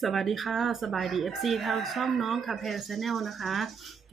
สวัสดีค่ะสบายดี FC ทางช่องน้องคาเพลชาแนลนะคะ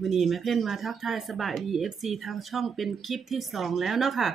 วันนี้แม่เพ่นมาทักทายสบายดี FC ทางช่องเป็นคลิปที่2แล้วเนาะค่ะ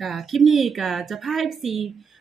กะคลิปนี้กะจะพา FC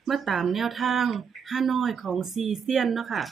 มาตามแนวทางฮานอยของซีเซียนเนาะค่ะ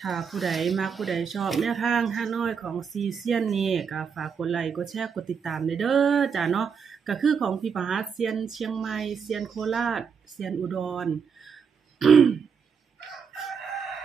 ถ้าผู้ใดมาผู้ใดชอบแนวทางฮานอยของซีเซียนนี่ก็ฝากกดไลค์กดแชร์กดติดตามเลยเด้อจ้าเนาะก็คือของพี่ประหัสเซียนเชียงใหม่เซียนโคราชเซียนอุดร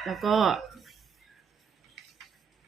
แล้วก็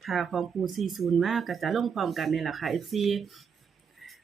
ถ้าของปู40มากก็จะลงพร้อมกันนี่แหละค่ะ FC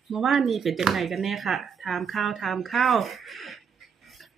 เมื่อวานนี้เป็นจังไดกันแน่ค่ะถามข้าวถามข้าว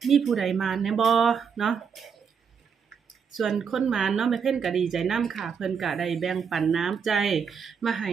มีผู้ใดมาแน่บ่เนาะส่วนคนมานเนาะแม่เพ่นก็ดีใจนํค่ะ เพิ่นก็ได้แบ่งปันน้ำใจ มาให้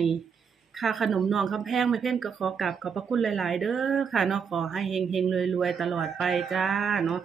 ค่าขนมนองคำแพงแม่เพ่นก็ขอกราบขอบพระคุณหลาย ๆ เด้อค่ะเนาะขอให้เฮงๆรวยๆตลอดไปจ้าเนาะ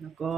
แล้วก็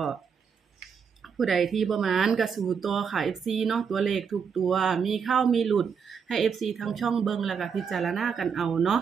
ผู้ใดที่ประมาณกระสูตัวค่ะ FC เนาะตัวเลขถูกตัว มีเข้ามีหลุดให้ FC ทั้งช่องเบิงแล้วก็พิจารณากันเอาเนาะ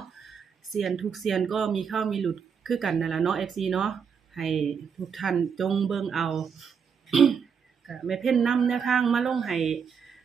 เซียนทุกเซียนก็มีเข้ามีหลุดคือกันนั่นแหละเนาะ FC เนาะให้ทุกท่านจงเบิงเอาก็แม่เพ่นนำแนวทางมาลงให้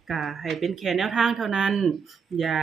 ก็ให้เป็นแค่แนวทางเท่านั้น อย่า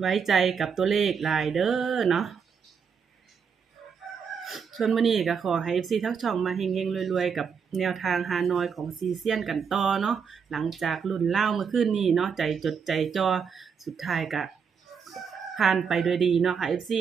ไว้ใจกับตัวเลขลายเด้อเนาะ ส่วนวันนี้ก็ขอให้ FC ทั้งช่องมาเฮงๆรวยๆ กับแนวทางฮานอยของซีเซียนกันต่อเนาะหลังจากรุ่นเล่าเมื่อคืนนี้เนาะใจจดใจจอสุดท้ายก็ผ่านไปโดยดีเนาะค่ะ FC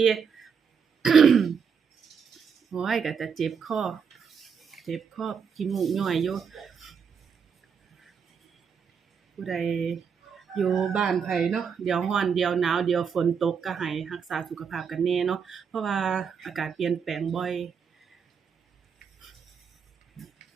โอ้ยก็จะเจ็บคอเจ็บคอขี้มูกย่อยอยู่ผู้ใด อยู่บ้านไผเนาะเดี๋ยวร้อนเดี๋ยวหนาวเดี๋ยวฝนตกก็ให้รักษาสุขภาพกันแน่เนาะเพราะว่าอากาศเปลี่ยนแปลงบ่อย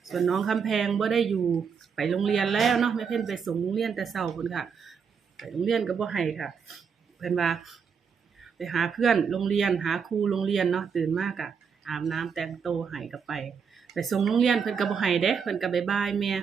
ส่วนน้องคำแพงบ่ได้อยู่ไปโรงเรียนแล้วเนาะแม่เพิ่นไปส่งโรงเรียนแต่เช้าพุ่นค่ะ ไปโรงเรียนก็บ่ให้ค่ะ เพิ่นว่า ไปหาเพื่อนโรงเรียน หาครูโรงเรียนเนาะตื่นมากอะอาบน้ำแต่งโตัวให้ก็ไป ไปส่งโรงเรียนเพิ่นก็บ่ให้เด้เพิ่นก็บ๊ายบายแม่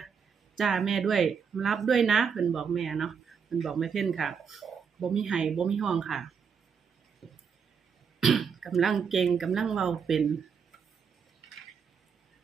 จ้าแม่ด้วยรับด้วยนะเพิ่นบอกแม่เนาะ เพิ่นบอกแม่เพ่นค่ะบ่มีให้บ่มีห้องค่ะกำลังเก่งกำลังเว้าเป็น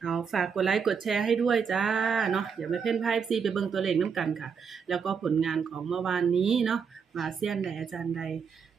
เอาฝากกดไลค์กดแชร์ให้ด้วยจ้าเนาะเดี๋ยวไปเพ่นไพ่ซีไปเบิ่งตัวเลขน้ำกันค่ะ แล้วก็ผลงานของเมื่อวานนี้เนาะมาเซียนใดอาจารย์ใด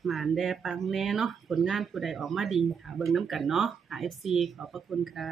หมานแดปังแน่เนาะผลงานผู้ใดออกมาดีค่ะเบิ่งน้ำกันเนาะหา FC ขอบพระคุณค่ะ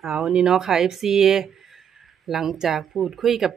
เอานี่เนาะค่ะ FC หลังจากพูดคุยกับ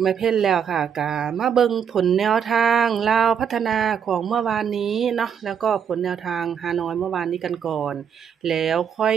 แม่เพ่นแล้วค่ะกามาเบิงผลแนวทางลาวพัฒนาของเมื่อวานนี้เนาะแล้วก็ผลแนวทางฮานอยเมื่อวานนี้กันก่อน แล้วค่อย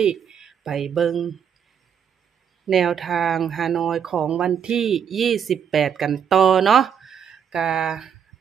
ไปเบิงแนวทางฮานอยของวันที่ 28 กันต่อเนาะกา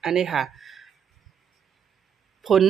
อันนี้ค่ะ ผล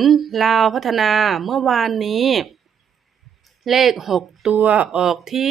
ลาวพัฒนาเมื่อวานนี้ เลข 6 ตัวออกที่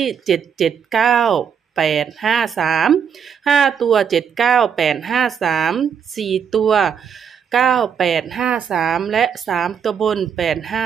779 853 5ตัว79 853 4ตัว9853และ3ตัวบน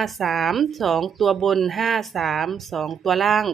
853 2ตัวบน53 2ตัวล่าง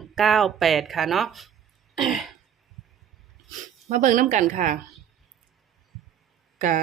98ค่ะเนาะมาเบิ่งน้ำกันค่ะกา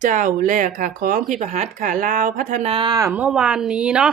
เจ้าแรกค่ะ ของพี่ประหัตค่ะลาวพัฒนาเมื่อวานนี้เนาะ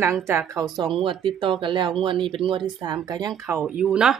หลังจากเขาสองงวดติดต่อกันแล้ว งวดนี้เป็นงวดที่สามก็ยังเขาอยู่เนาะ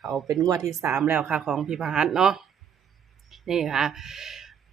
เขาเป็นงวดที่สามแล้วค่ะ ของพี่พหัสเนาะนี่ค่ะ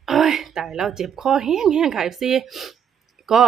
เอ้ยตายแล้วเจ็บคอแห้งแห้งค่ะเอฟซีก็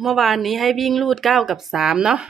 เมื่อวานนี้ให้วิ่งลูดเก้ากับสามเนาะ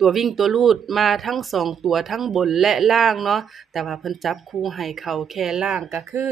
ตัววิ่งตัวลูดมาทั้งสองตัวทั้งบนและล่างเนาะแต่ว่าเพิ่นจับคู่ให้เขาแค่ล่างก็คือ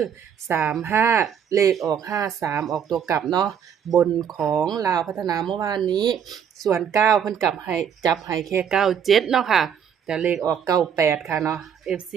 สามห้าเลขออกห้าสามออกตัวกลับเนาะบนของลาวพัฒนาเมื่อวานนี้ ส่วนเก้าเพิ่นกลับให้จับให้แค่เก้าเจ็ดเนาะค่ะ แต่เลขออกเก้าแปดค่ะเนาะ FC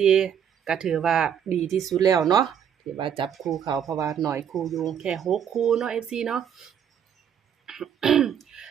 ก็ถือว่าดีที่สุดแล้วเนาะถือว่าจับคู่เขาเพราะว่าหน่อยคู่ยู่แค่หกคู่เนาะ FC เนาะ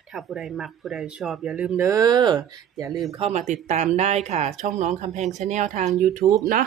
ถ้าผู้ใดมักผู้ใดชอบอย่าลืมเด้ออย่าลืมเข้ามาติดตามได้ค่ะ ช่องน้องคำแพงชาแนลทาง YouTube เนาะ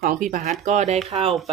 ของพี่ประหัสก็ได้เข้าไป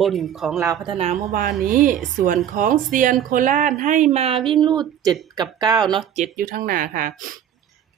บนของเราวพัฒนาเมื่อวานนี้ ส่วนของเซียนโคราชให้มาวิ่งลูดเจ็ดกับเก้าเนาะเจ็ดอยู่ทั้งนาค่ะ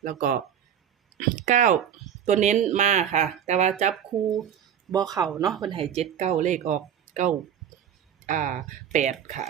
แล้วก็ เก้าตัวเน้นมาค่ะ แต่ว่าจับคู่บอเข่าเนาะมันให้เจ็ดเก้าเลขออกเก้าอ่าแปดค่ะ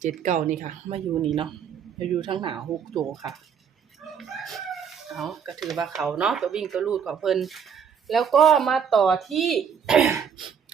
เจ็ดเก้านี่ค่ะ มาอยู่นี่เนาะมาอยู่ทั้งหน้าหกตัวค่ะเอาก็ถือว่าเขาเนาะตัววิ่งตัวลูดของเพิ่นแล้วก็มาต่อที่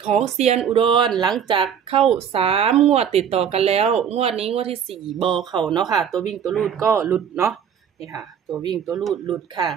ของเซียนอุดรหลังจากเข้าสามงวดติดต่อกันแล้ว งวดนี้งวดที่สี่บอเข่าเนาะค่ะ ตัววิ่งตัวรูดก็หลุดเนาะนี่ค่ะ ตัววิ่งตัวรูดหลุดค่ะ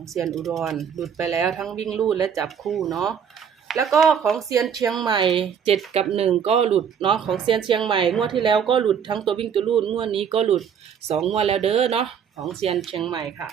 ของเซียนอุดรหลุดไปแล้วทั้งวิ่งรูดและจับคู่เนาะแล้วก็ของเซียนเชียงใหม่เจ็ดกับหนึ่งก็หลุดเนาะของเซียนเชียงใหม่งวดที่แล้วก็หลุดทั้งตัววิ่งตัวรูดงวดนี้ก็หลุดสองงวดแล้วเด้อเนาะของเซียนเชียงใหม่ค่ะ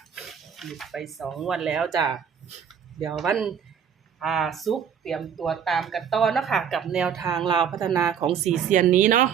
หลุดไปสองงวันแล้วจ้ะเดี๋ยววันอาซุกเตรียมตัวตามกันต่อเนาะค่ะกับแนวทางลาวพัฒนาของสีเซียนนี้เนาะ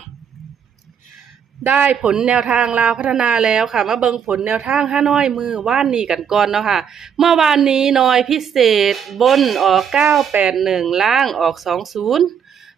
ได้ผลแนวทางลาวพัฒนาแล้วค่ะ มาเบิงผลแนวทางห้าน้อยมือว่านนี้กันก่อนเนาะค่ะ เมื่อวานนี้น้อยพิเศษบนออกเก้าแปดหนึ่งล่างออกสองศูนย์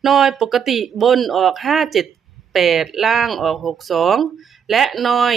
น้อยปกติบนออกห้าเจ็ดแปดล่างออกหกสองและน้อย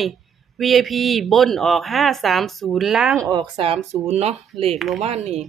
VIP บนออกห้าสามศูนย์ล่างออกสามศูนย์เนาะเลขเมื่อวานนี้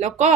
แล้วก็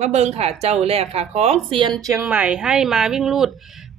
มาเบิงค่ะเจ้าแรกค่ะ ของเซียนเชียงใหม่ให้มาวิ่งรูด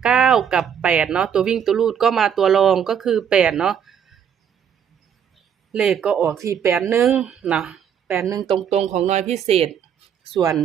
เก้ากับแปดเนาะตัววิ่งตัวรูดก็มาตัวรองก็คือแปดเนาะเลขก็ออกที่แปดหนึ่งนะแปดหนึ่งตรงๆของน้อยพิเศษ ส่วน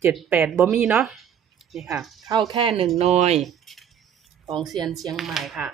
เจ็ดแปดบ่มีเนาะนี่ค่ะ เข้าแค่หนึ่งน้อย ของเซียนเชียงใหม่ค่ะ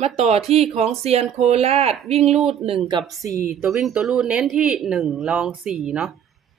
มาต่อที่ของเซียนโคราชวิ่งลูดหนึ่งกับสี่ตัววิ่งตัวลูดเน้นที่หนึ่งลองสี่เนาะ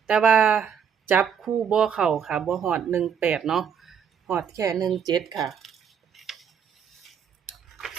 แต่ว่า จับคู่บ่เข่าค่ะบ่หอดหนึ่งแปดเนาะหอดแค่หนึ่งเจ็ดค่ะ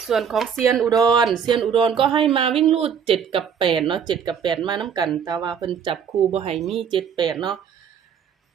ส่วนของเซียนอุดรเซียนอุดรก็ให้มาวิ่งลูดเจ็ดกับแปดเนาะเจ็ดกับแปดมาน้กัน แต่ว่าเพิ่นจับคู่บ่ให้มีเจ็ดแปดเนาะ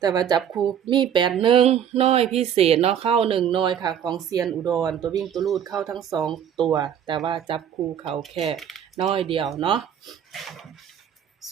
แต่ว่าจับคู่มีแปดหนึ่งน้อยพิเศษเนาะเข้าหนึ่งน้อยค่ะ ของเซียนอุดร ตัววิ่งตัวลูดเข้าทั้งสองตัว แต่ว่าจับคู่เขาแค่น้อยเดียวเนาะ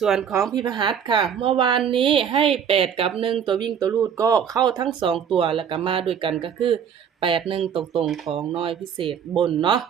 ส่วนของพี่พหัสค่ะ เมื่อวานนี้ให้แปดกับหนึ่งตัววิ่งตัวลูดก็เข้าทั้งสองตัวแล้วก็มาด้วยกันก็คือแปดหนึ่งตรงๆของน้อยพิเศษบนเนาะ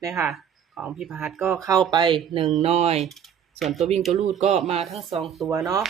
เนี่ยค่ะ ของพี่พหัสก็เข้าไปหนึ่งน้อย ส่วนตัววิ่งตัวลูดก็มาทั้งสองตัวเนาะ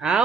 เอา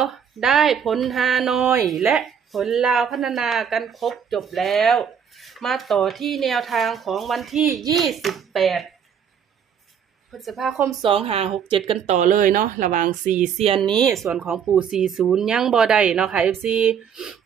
ได้ผลฮานอยและผลลาวพัฒนากันครบจบแล้ว มาต่อที่แนวทางของวันที่ 28 พฤษภาคม2 5 6 7กันต่อเลยเนาะระหว่าง4เซียนนี้ส่วนของปู่40ยังบ่ได้เนาะค่ะ FC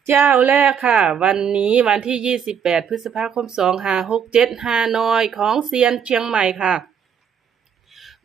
เจ้าแรกค่ะ วันนี้วันที่28พฤษภาคม2 5 6 7ฮานอยของเซียนเชียงใหม่ค่ะ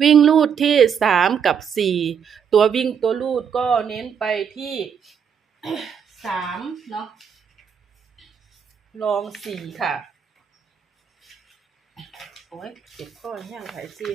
วิ่งลูดที่สามกับสี่ตัววิ่งตัวลูดก็เน้นไปที่สามเนาะลองสี่ค่ะ โอ้ยเจ็บข้อแห้งไถซี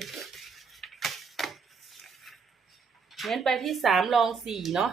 เน้นไปที่สามลองสี่เนาะ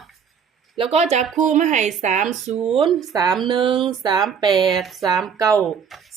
แล้วก็จับคู่มาให้สามศูนย์สามหนึ่งสามแปดสามเก้า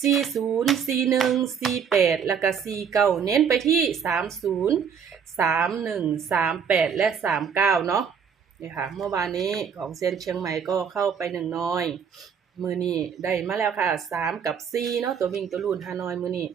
สี่ศูนย์สี่หนึ่งสี่แปดแล้วก็สี่เก้าเน้นไปที่สามศูนย์สามหนึ่งสามแปดและสามเก้าเนาะนี่ค่ะ เมื่อวานนี้ของเซียนเชียงใหม่ก็เข้าไปหนึ่งน้อย มือนี้ได้มาแล้วค่ะสามกับสี่เนาะตัววิ่งตัวลูดฮานอยมือนี้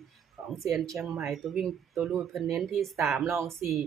ของเซียนเชียงใหม่ ตัววิ่งตัวลูดเพิ่นเน้นที่สามลองสี่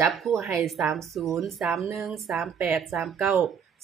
จับคู่ให้สามศูนย์สามหนึ่งสามแปดสามเก้า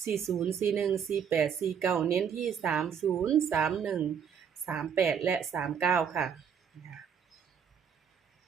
สี่ศูนย์สี่หนึ่งสี่แปดสี่เก้าเน้นที่สามศูนย์สามหนึ่งสามแปดและสามเก้าค่ะ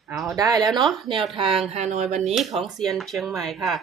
เอาได้แล้วเนาะแนวทางฮานอยวันนี้ของเซียนเชียงใหม่ค่ะ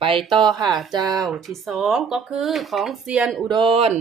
ไปต่อค่ะเจ้าที่สองก็คือของเซียนอุดร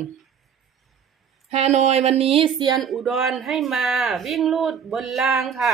ฮานอยวันนี้เซียนอุดรให้มาวิ่งลูดบนล่างค่ะ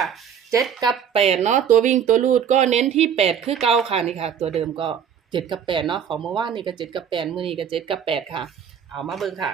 เจ็ดกับแปดเนาะตัววิ่งตัวลูดก็เน้นที่แปดคือเก้าค่ะนี่ค่ะ ตัวเดิมก็เจ็ดกับแปดเนาะของเมื่อวานนี่ก็เจ็ดกับแปดมื่อนี้ก็เจ็ดกับแปดค่ะ เอามาเบิ่งค่ะ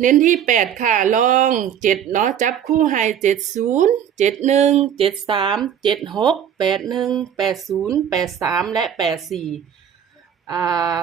เน้นที่แปดค่ะลองเจ็ดเนาะจับคู่ให้เจ็ดศูนย์เจ็ดหนึ่งเจ็ดสามเจ็ดหกแปดหนึ่งแปดศูนย์แปดสามและแปดสี่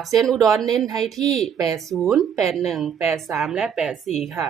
เซียนอุดรเน้นให้ที่แปดศูนย์แปดหนึ่งแปดสามและแปดสี่ค่ะ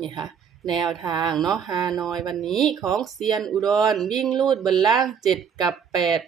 นี่ค่ะ แนวทางเนาะฮานอยวันนี้ของเซียนอุดรวิ่งลูดบนล่างเจ็ดกับแปด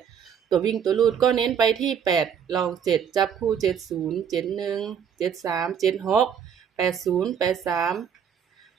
ตัววิ่งตัวลูดก็เน้นไปที่แปดลองเจ็ดจับคู่เจ็ดศูนย์เจ็ดหนึ่งเจ็ดสามเจ็ดหกแปดศูนย์แปดสาม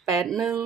แปดหนึ่ง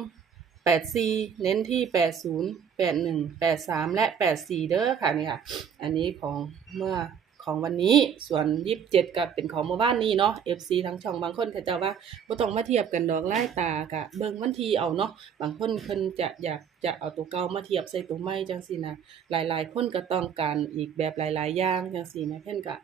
แปดสี่เน้นที่แปดศูนย์แปดหนึ่งแปดสามและแปดสี่เด้อค่ะนี่ค่ะ อันนี้ของเมื่อ ของวันนี้ ส่วนยี่สิบเจ็ดกับเป็นของเมื่อวานนี้เนาะ FC ทั้งช่องบางคนเขาจะว่าบ่ต้องมาเทียบกันดอกไล่ตากะเบิ่งวันที่เอาเนาะบางคนเพิ่นจะอยากจะเอาตัวเก่ามาเทียบใส่ตัวใหม่จังซี่นะหลายๆ คนก็ต้องการอีกแบบหลาย ๆ อย่างจังซี่แม่เพิ่นก็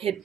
เฮ็ด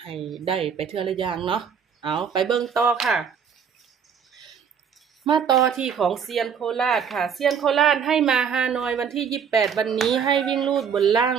ให้ได้ไปเทื่อละอย่างเนาะเอาไปเบิ่งต่อค่ะมาต่อที่ของเซียนโคราชค่ะ เซียนโคราชให้มาฮานอยวันที่ 28 วันนี้ให้วิ่งลูดบนล่าง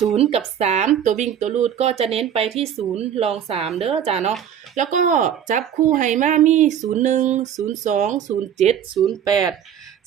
ศูนย์กับสามตัววิ่งตัวรูดก็จะเน้นไปที่ศูนย์ลองสามเด้อจ้าเนาะแล้วก็จับคู่ไฮมามี่ศูนย์หนึ่งศูนย์สองศูนย์เจ็ดศูนย์แปด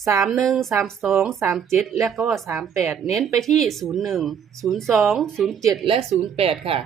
สามหนึ่งสามสองสามเจ็ดแล้วก็สามแปดเน้นไปที่ศูนย์หนึ่งศูนย์สองศูนย์เจ็ดและศูนย์แปดค่ะ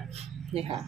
นี่ค่ะ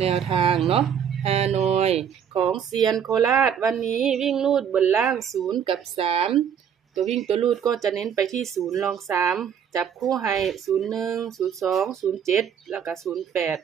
แนวทางเนาะฮานอย ของเซียนโคราชวันนี้วิ่งลูดบนล่างศูนย์กับสามัววิ่งตัวลูดก็จะเน้นไปที่ศูนย์ลองสามจับคู่ให้ศูนย์หนึ่งศูนย์สองศูนย์เจ็ดแล้วก็ศูนย์แปด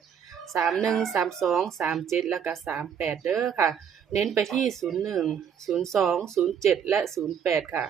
สามหนึ่งสามสองสามเจ็ดแล้วก็สามแปดเด้อค่ะ เน้นไปที่ศูนย์หนึ่งศูนย์สองศูนย์เจ็ดและศูนย์แปดค่ะ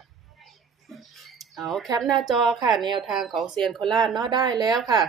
เอาแคปหน้าจอค่ะ แนวทางของเซียนโคลาชเนาะได้แล้วค่ะ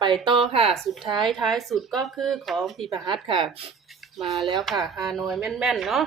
ไปต่อค่ะ สุดท้ายท้ายสุดก็คือของพีประฮัตค่ะ มาแล้วค่ะฮานอยแม่นๆเนาะ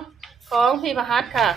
ของพีประฮัตค่ะ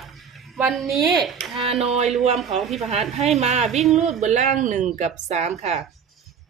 วันนี้ฮานอยรวมของพี่พหัสให้มาวิ่งลูดบนล่างหนึ่งกับสามค่ะ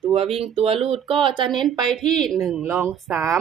ตัววิ่งตัวลูดก็จะเน้นไปที่หนึ่งลองสาม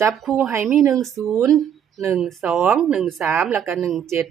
จับคู่ให้มีหนึ่งศูนย์หนึ่งสองหนึ่งสามแล้วก็หนึ่งเจ็ด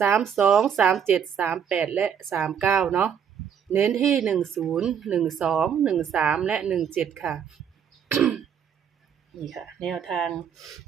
สามสองสามเจ็ดสามแปดและสามเก้าเนาะเน้นที่หนึ่งศูนย์หนึ่งสองหนึ่งสามและหนึ่งเจ็ดค่ะนี่ค่ะ แนวทาง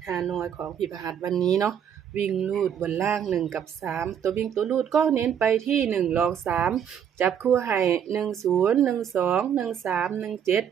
ฮานอยของพิพหัสวันนี้เนาะ วิ่งลูดบนล่างหนึ่งกับสามตัววิ่งตัวลูดก็เน้นไปที่หนึ่งลองสามจับคู่ให้หนึ่งศูนย์หนึ่งสองหนึ่งสามหนึ่งเจ็ด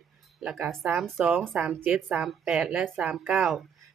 แล้วก็สามสองสามเจ็ดสามแปดและสามเก้า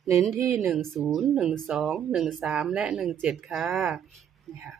เน้นที่หนึ่งศูนย์หนึ่งสองหนึ่งสามและหนึ่งเจ็ดค่ะนี่ค่ะ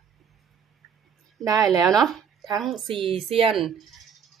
ได้แล้วเนาะทั้งสี่เซียน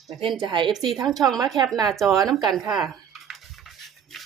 แม่เพ่นจะให้ FC ทั้งช่องมาแคปหน้าจอน้ำกันค่ะ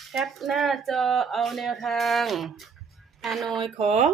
แคปหน้าจอเอาแนวทาง ฮานอยของ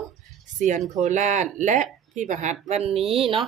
เซียนโคราชและพี่ประหัสวันนี้เนาะ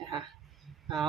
นะคะเอา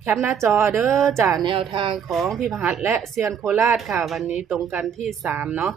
แคปหน้าจอเด้อจากแนวทางของพี่ประหัสและเซียนโคราชค่ะวันนี้ตรงกันที่สามเนาะ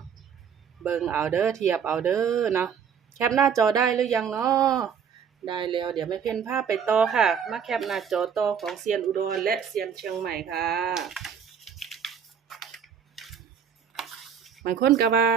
เบิงเอาเด้อเทียบเอาเด้อเนาะแคปหน้าจอได้หรือยังเนาะได้แล้ว เดี๋ยวไม่เพ่นภาพไปต่อค่ะ มาแคปหน้าจอต่อของเซียนอุดรและเซียนเชียงใหม่ค่ะบางคนก็ว่า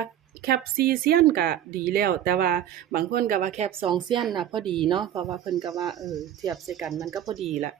แคปซีเซียนก็ดีแล้ว แต่ว่าบางคนก็ว่าแคปสองเซียนนะพอดีเนาะเพราะว่าเพิ่นก็ว่าเออเทียบใส่กันมันก็พอดีละ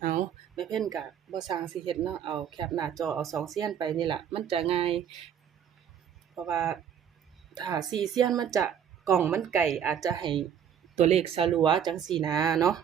เอาแม่เพ่นก็บ่สร้างสิเฮ็ดเนาะเอาแคปหน้าจอเอาสองเซียนไปนี่แหละมันจะง่าย เพราะว่าถ้าซีเซียนมันจะกล่องมันไก่อาจจะให้ตัวเลขสลัวจังสีนาเนาะ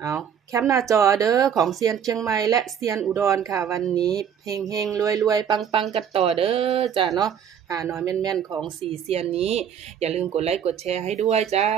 เอาแคปหน้าจอเด้อของเซียนเชียงใหม่และเซียนอุดรค่ะวันนี้เฮงเฮงรวยรวยปังปังกันต่อเด้อจ้ะเนาะหาน้อยแม่นแม่นๆของสี่เซียนนี้ อย่าลืมกดไลค์กดแชร์ให้ด้วยจ้า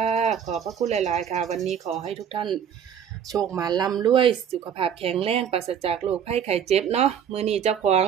ขอบพระคุณหลาย ๆ ค่ะ วันนี้ขอให้ทุกท่านโชคมาล่ำรวย สุขภาพแข็งแรงปราศจากโรคภัยไข้เจ็บเนาะมือนี้เจ้าของ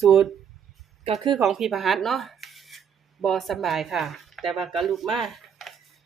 สูตรก็คือของพี่พหัสเนาะบอสบายค่ะ แต่ว่าก็ลุกมาก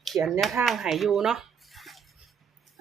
เขียนแนวทางหายอยู่เนาะ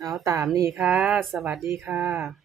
เอาตามนี้ค่ะ สวัสดีค่ะ